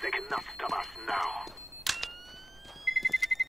They cannot stop us now.